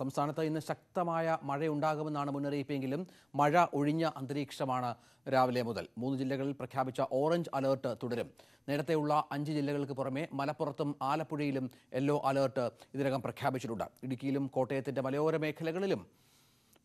സംസ്ഥാനത്ത് ഇന്ന് ശക്തമായ മഴയുണ്ടാകുമെന്നാണ് മുന്നറിയിപ്പെങ്കിലും മഴ ഒഴിഞ്ഞ അന്തരീക്ഷമാണ് രാവിലെ മുതൽ. മൂന്ന് ജില്ലകളിൽ പ്രഖ്യാപിച്ച ഓറഞ്ച് അലേർട്ട് തുടരും. നേരത്തെയുള്ള അഞ്ച് ജില്ലകൾക്ക് പുറമെ മലപ്പുറത്തും ആലപ്പുഴയിലും യെല്ലോ അലേർട്ട് ഇതിനകം പ്രഖ്യാപിച്ചിട്ടുണ്ട്. ഇടുക്കിയിലും കോട്ടയത്തിന്റെ മലയോര മേഖലകളിലും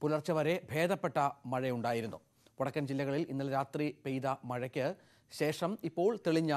പുലർച്ചെ വരെ ഭേദപ്പെട്ട മഴയുണ്ടായിരുന്നു. വടക്കൻ ജില്ലകളിൽ ഇന്നലെ രാത്രി പെയ്ത മഴയ്ക്ക് ശേഷം ഇപ്പോൾ തെളിഞ്ഞ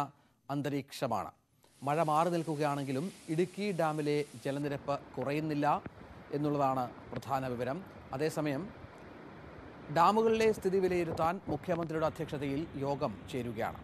അന്തരീക്ഷമാണ്. മഴ മാറി നിൽക്കുകയാണെങ്കിലും ഇടുക്കി ഡാമിലെ ജലനിരപ്പ് കുറയുന്നില്ല. എന്നുള്ളതാണ് പ്രധാന വിവരം. അതേസമയം ഡാമുകളിലെ സ്ഥിതി വിലയിരുത്താൻ മുഖ്യമന്ത്രിയുടെ അധ്യക്ഷതയിൽ യോഗം ചേരുകയാണ്.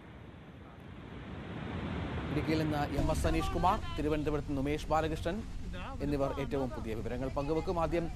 ഇടുക്കിയിൽ നിന്ന് എം എസ് സനീഷ് കുമാർ തിരുവനന്തപുരത്ത് നിന്ന് ഉമേഷ് ബാലകൃഷ്ണൻ എന്നിവർ ഏറ്റവും പുതിയ വിവരങ്ങൾ പങ്കുവെക്കും. ആദ്യം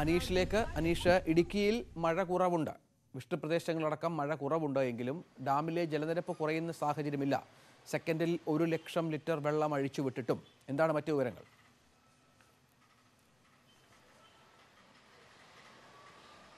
അനീഷിലേക്ക്. അനീഷ് ഇടുക്കിയിൽ മഴ കുറവുണ്ട്. വിഷ്ണുപ്രദേശങ്ങളടക്കം മഴ കുറവുണ്ട് എങ്കിലും ഡാമിലെ ജലനിരപ്പ് കുറയുന്ന സാഹചര്യമില്ല. സെക്കൻഡിൽ ഒരു ലക്ഷം ലിറ്റർ വെള്ളം അഴിച്ചുവിട്ടിട്ടും. എന്താണ് മറ്റു വിവരങ്ങൾ?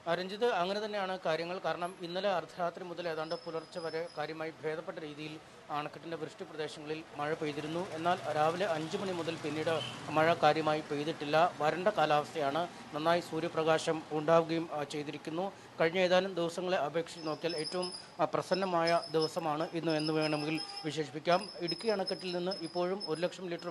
രഞ്ജിത്ത് അങ്ങനെ തന്നെയാണ് കാര്യങ്ങൾ. കാരണം ഇന്നലെ അർദ്ധരാത്രി മുതൽ ഏതാണ്ട് പുലർച്ചെ വരെ കാര്യമായി ഭേദപ്പെട്ട രീതിയിൽ അണക്കെട്ടിന്റെ വൃഷ്ടി പ്രദേശങ്ങളിൽ മഴ പെയ്തിരുന്നു. എന്നാൽ രാവിലെ അഞ്ച് മണി മുതൽ പിന്നീട് മഴ കാര്യമായി പെയ്തിട്ടില്ല. വരണ്ട കാലാവസ്ഥയാണ് നന്നായി സൂര്യപ്രകാശം ഉണ്ടാവുകയും ചെയ്തിരിക്കുന്നു. കഴിഞ്ഞ ഏതാനും ദിവസങ്ങളെ അപേക്ഷിച്ച് നോക്കിയാൽ ഏറ്റവും പ്രസന്നമായ ദിവസമാണ് ഇന്ന് എന്ന് വേണമെങ്കിൽ വിശേഷിപ്പിക്കാം. ഇടുക്കി അണക്കെട്ടിൽ നിന്ന് ഇപ്പോഴും ഒരു ലക്ഷം ലിറ്റർ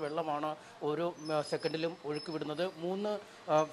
വെള്ളമാണ് ഓരോ സെക്കൻഡിലും ഒഴുക്കി വിടുന്നത് മൂന്ന്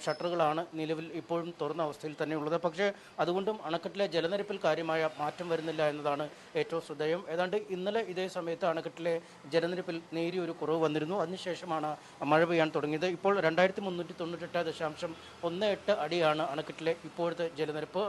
ഷട്ടറുകളാണ് നിലവിൽ ഇപ്പോഴും തുറന്ന അവസ്ഥയിൽ തന്നെയുള്ളത്. പക്ഷേ അതുകൊണ്ടും അണക്കെട്ടിലെ ജലനിരപ്പിൽ കാര്യമായ മാറ്റം വരുന്നില്ല എന്നതാണ് ഏറ്റവും ശ്രദ്ധേയം. ഏതാണ്ട് ഇന്നലെ ഇതേ സമയത്ത് അണക്കെട്ടിലെ ജലനിരപ്പിൽ നേരിയൊരു കുറവ് വന്നിരുന്നു. അതിനുശേഷമാണ് മഴ പെയ്യാൻ തുടങ്ങിയത്. ഇപ്പോൾ രണ്ടായിരത്തി മുന്നൂറ്റി തൊണ്ണൂറ്റെട്ട് ദശാംശം ഒന്ന് എട്ട് അടിയാണ് അണക്കെട്ടിലെ ഇപ്പോഴത്തെ ജലനിരപ്പ്.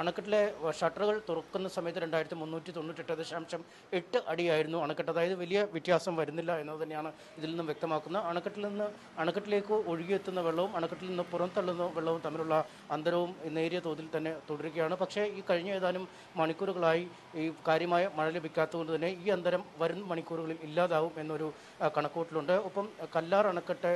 അണക്കെട്ടിലെ ഷട്ടറുകൾ തുറക്കുന്ന സമയത്ത് രണ്ടായിരത്തി മുന്നൂറ്റി തൊണ്ണൂറ്റെട്ട് ദശാംശം എട്ട് അടിയായിരുന്നു അണക്കെട്ട്. അതായത് വലിയ വ്യത്യാസം വരുന്നില്ല എന്നത് തന്നെയാണ് ഇതിൽ നിന്നും വ്യക്തമാക്കുന്നത്. അണക്കെട്ടിൽ നിന്ന് അണക്കെട്ടിലേക്ക് ഒഴുകിയെത്തുന്ന വെള്ളവും അണക്കെട്ടിൽ നിന്ന് പുറന്തള്ളുന്ന വെള്ളവും തമ്മിലുള്ള അന്തരവും നേരിയ തോതിൽ തന്നെ തുടരുകയാണ്. പക്ഷേ ഈ കഴിഞ്ഞ ഏതാനും മണിക്കൂറുകളായി ഈ കാര്യമായ മഴ ലഭിക്കാത്തതുകൊണ്ട് തന്നെ ഈ അന്തരം വരും മണിക്കൂറുകളിൽ ഇല്ലാതാവും എന്നൊരു കണക്കൂട്ടിലുണ്ട് ഒപ്പം കല്ലാർ അണക്കെട്ട്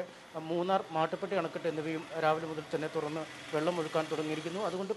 മൂന്നാർ മാട്ടുപ്പെട്ടി അണക്കെട്ട് എന്നിവയും രാവിലെ മുതൽ തന്നെ തുറന്ന് വെള്ളം ഒഴുക്കാൻ തുടങ്ങിയിരിക്കുന്നു. അതുകൊണ്ട്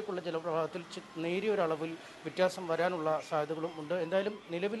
പെരിയാറ്റിലേക്കുള്ള ജലപ്രവാഹത്തിൽ നേരിയ അളവിൽ വ്യത്യാസം വരാനുള്ള സാധ്യതകളും ഉണ്ട്. എന്തായാലും നിലവിൽ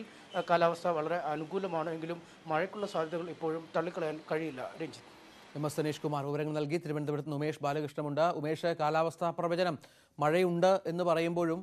കാലാവസ്ഥ വളരെ അനുകൂലമാണ് എങ്കിലും മഴയ്ക്കുള്ള സാധ്യതകൾ ഇപ്പോഴും തള്ളിക്കളയാൻ കഴിയില്ല. രഞ്ജിത്ത്. എം എസ് സനീഷ് കുമാർ വിവരങ്ങൾ നൽകി തിരുവനന്തപുരത്ത് ഉമേഷ് ബാലകൃഷ്ണമുണ്ട്. ഉമേഷ് കാലാവസ്ഥാ പ്രവചനം. മഴയുണ്ട് എന്ന് പറയുമ്പോഴും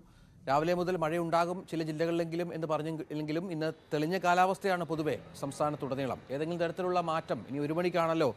രാവിലെ മുതൽ മഴയുണ്ടാകും ചില ജില്ലകളിലെങ്കിലും എന്ന് പറഞ്ഞെങ്കിലും ഇന്ന് തെളിഞ്ഞ കാലാവസ്ഥയാണ് പൊതുവെ സംസ്ഥാനത്തുടനീളം. ഏതെങ്കിലും തരത്തിലുള്ള മാറ്റം ഇനി ഒരു മണിക്കാണല്ലോ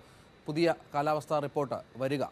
പുതിയ കാലാവസ്ഥാ റിപ്പോർട്ട് വരിക.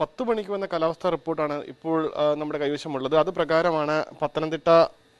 പത്ത് മണിക്ക് വന്ന കാലാവസ്ഥാ റിപ്പോർട്ടാണ് ഇപ്പോൾ നമ്മുടെ കൈവശമുള്ളത്. അത് പ്രകാരമാണ് പത്തനംതിട്ട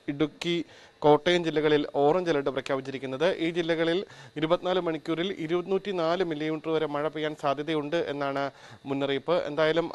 ഇടുക്കി കോട്ടയം ജില്ലകളിൽ ഓറഞ്ച് അലർട്ട് പ്രഖ്യാപിച്ചിരിക്കുന്നത്. ഈ ജില്ലകളിൽ ഇരുപത്തിനാല് മണിക്കൂറിൽ ഇരുന്നൂറ്റി നാല് മില്ലിമീറ്റർ വരെ മഴ പെയ്യാൻ സാധ്യതയുണ്ട് എന്നാണ് മുന്നറിയിപ്പ്. എന്തായാലും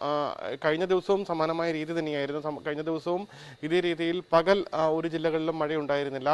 കഴിഞ്ഞ ദിവസവും സമാനമായ രീതി തന്നെയായിരുന്നു. കഴിഞ്ഞ ദിവസവും ഇതേ രീതിയിൽ പകൽ ഒരു ജില്ലകളിലും മഴയുണ്ടായിരുന്നില്ല.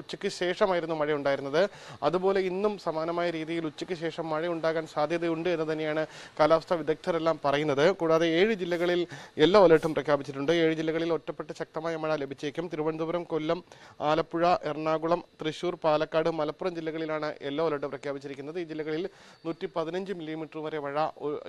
ഉച്ചയ്ക്ക് ശേഷമായിരുന്നു മഴ ഉണ്ടായിരുന്നത് അതുപോലെ ഇന്നും സമാനമായ രീതിയിൽ ഉച്ചയ്ക്ക് ശേഷം മഴ ഉണ്ടാകാൻ സാധ്യതയുണ്ട് എന്ന് തന്നെയാണ് കാലാവസ്ഥാ വിദഗ്ധരെല്ലാം പറയുന്നത്. കൂടാതെ ഏഴ് ജില്ലകളിൽ യെല്ലോ അലർട്ടും പ്രഖ്യാപിച്ചിട്ടുണ്ട്. ഏഴ് ജില്ലകളിൽ ഒറ്റപ്പെട്ട ശക്തമായ മഴ ലഭിച്ചേക്കും. തിരുവനന്തപുരം കൊല്ലം ആലപ്പുഴ എറണാകുളം തൃശൂർ പാലക്കാട് മലപ്പുറം ജില്ലകളിലാണ് യെല്ലോ അലർട്ട് പ്രഖ്യാപിച്ചിരിക്കുന്നത്. ഈ ജില്ലകളിൽ നൂറ്റി പതിനഞ്ച് മില്ലിമീറ്റർ വരെ മഴ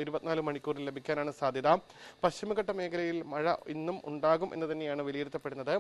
ഇരുപത്തിനാല് മണിക്കൂറിൽ ലഭിക്കാനാണ് സാധ്യത. പശ്ചിമഘട്ട മേഖലയിൽ മഴ ഇന്നും ഉണ്ടാകും എന്ന് തന്നെയാണ് വിലയിരുത്തപ്പെടുന്നത്.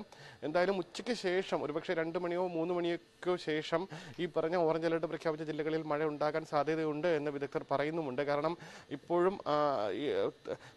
എന്തായാലും ഉച്ചയ്ക്ക് ശേഷം ഒരുപക്ഷെ രണ്ട് മണിയോ മൂന്ന് മണിയൊക്കെ ശേഷം ഈ പറഞ്ഞ ഓറഞ്ച് അലർട്ട് പ്രഖ്യാപിച്ച ജില്ലകളിൽ മഴ ഉണ്ടാകാൻ സാധ്യതയുണ്ട് എന്ന് വിദഗ്ധർ പറയുന്നുമുണ്ട്. കാരണം ഇപ്പോഴും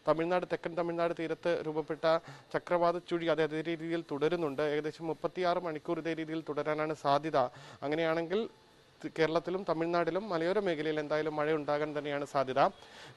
തമിഴ്നാട് തെക്കൻ തമിഴ്നാട് തീരത്ത് രൂപപ്പെട്ട ചക്രവാത ചുഴി അതേ രീതിയിൽ തുടരുന്നുണ്ട്. ഏകദേശം മുപ്പത്തിയാറ് മണിക്കൂർ ഇതേ രീതിയിൽ തുടരാനാണ് സാധ്യത. അങ്ങനെയാണെങ്കിൽ കേരളത്തിലും തമിഴ്നാട്ടിലും മലയോര മേഖലയിൽ എന്തായാലും മഴ ഉണ്ടാകാൻ തന്നെയാണ് സാധ്യത.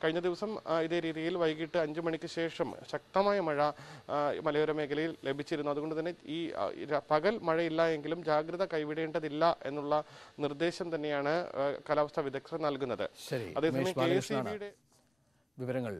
കഴിഞ്ഞ ദിവസം ഇതേ രീതിയിൽ വൈകിട്ട് അഞ്ചു മണിക്ക് ശേഷം ശക്തമായ മഴ മലയോര മേഖലയിൽ ലഭിച്ചിരുന്നു. അതുകൊണ്ട് തന്നെ ഈ പകൽ മഴയില്ല എങ്കിലും ജാഗ്രത കൈവിടേണ്ടതില്ല എന്നുള്ള നിർദ്ദേശം തന്നെയാണ് കാലാവസ്ഥാ വിദഗ്ധർ നൽകുന്നത്. അതേസമയം കെ വിവരങ്ങൾ